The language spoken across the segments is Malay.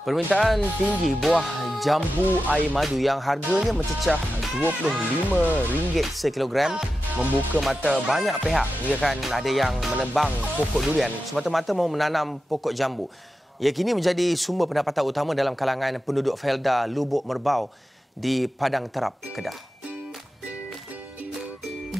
Permintaan tinggi buah jambu air madu yang harganya mencecah RM25 sekilogram membuka mata banyak pihak hingga kan ada yang menebang pokok durian semata-mata mahu menanam pokok jambu. Ia kini menjadi sumber pendapatan utama dalam kalangan penduduk Felda Lubuk Merbau di Padang Terap, Kedah.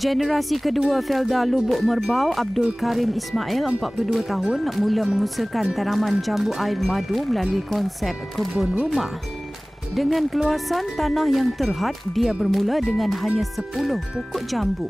Generasi kedua Felda Lubuk Merbau, Abdul Karim Ismail, 42 tahun, mula mengusahakan tanaman jambu air madu melalui konsep kebun rumah. Dengan keluasan tanah yang terhad, dia bermula dengan hanya 10 pokok jambu.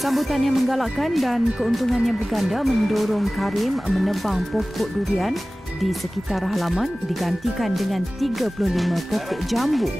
Sambutan yang menggalakkan dan keuntungannya berganda mendorong Karim menebang pokok durian di sekitar halaman digantikan dengan 35 pokok jambu.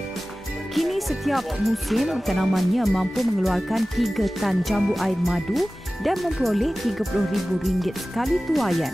Kini setiap musim tanamannya mampu mengeluarkan 3 tan jambu air madu dan memperoleh RM30,000 sekali tuaian.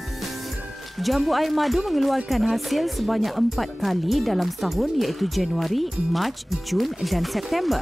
Jambu air madu mengeluarkan hasil sebanyak empat kali dalam setahun iaitu Januari, Mac, Jun dan September.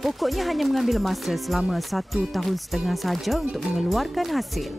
Pokoknya hanya mengambil masa selama satu tahun setengah saja untuk mengeluarkan hasil.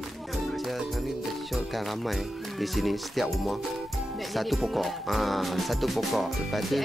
Saya nanti syorkan ramai di sini setiap rumah satu pokok. Ha, satu pokok. Lepas tu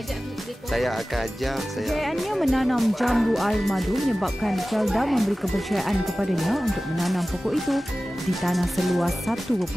saya akan ajar saya. Kejayaannya menanam jambu air madu menyebabkan Felda memberi kepercayaan kepadanya untuk menanam pokok itu di tanah seluas 1.5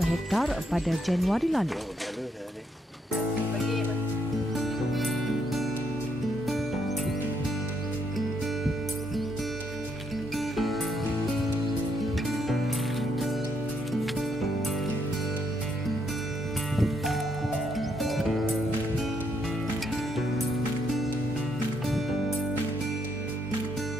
hektar pada Januari lalu.